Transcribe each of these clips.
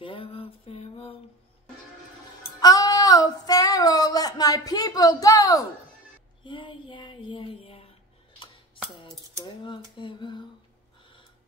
Pharaoh, Pharaoh. Oh, Pharaoh, let my people go. Yeah, yeah, yeah, yeah. Said Pharaoh, Pharaoh.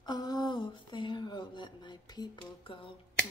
Oh, Pharaoh, let my people go. Mm.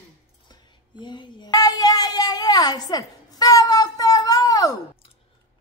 Yeah, yeah. Yeah, yeah, yeah, yeah. I said, Pharaoh, Pharaoh.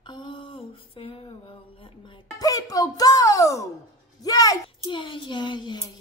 Oh, Pharaoh, let my People go. Yeah. Yeah, yeah, yeah, yeah.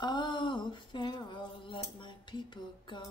Oh, Pharaoh, let my people go.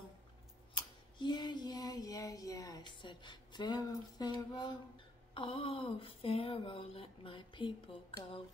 Yeah, yeah, yeah, yeah. I said, Pharaoh, Pharaoh. Oh, Pharaoh, let my people go.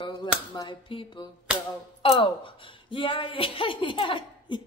Oh, let my people go. Oh, yeah, yeah, yeah.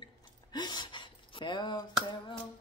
Pharaoh, Pharaoh.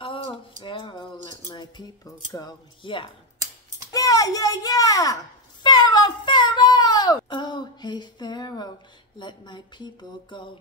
Oh, Pharaoh, let my people go. Yeah. Yeah, yeah, yeah. Pharaoh. Oh, Pharaoh, let my people go.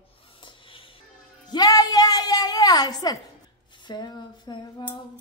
Yeah, yeah, yeah, yeah. I said, Pharaoh, Pharaoh.